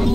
Black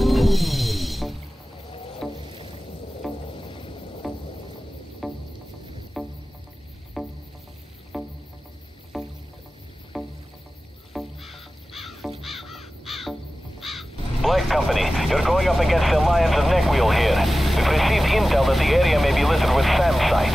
Company, you're going up against the Alliance of Neckweal here. We've received intel that the area may be littered with SAM sites.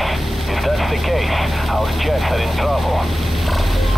If that's the case, our jets are in trouble.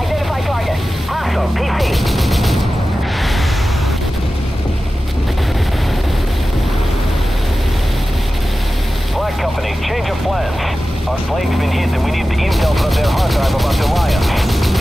Identify target. Hostile, PC. Black Company, change of plans. Our plane's been hit and we need the intel from their hard drive about the Alliance.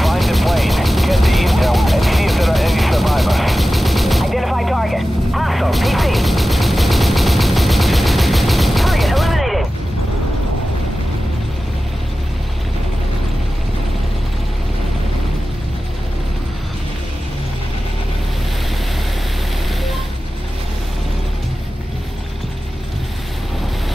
Find the plane, get the intel, and see if there are any survivors. Identify target. Hostile, PC.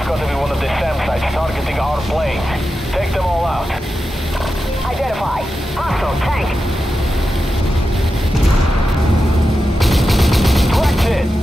That's got to be one of the SAM sites targeting our plane. Take them all out. Identify. Hostile, tank. It.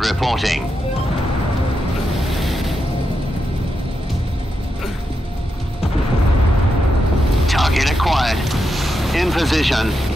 Reporting. Target acquired. In position.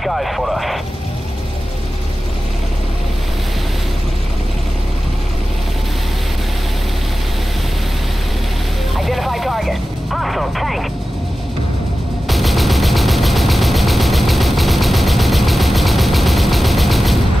Skies for us. Identify target. Hostile tank.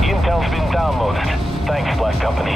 Intel's been downloaded. Thanks, Black Company.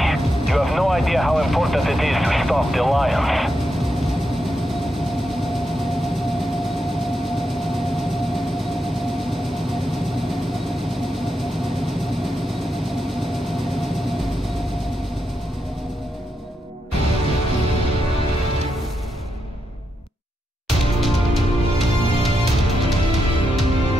You have no idea how important it is to stop the Alliance.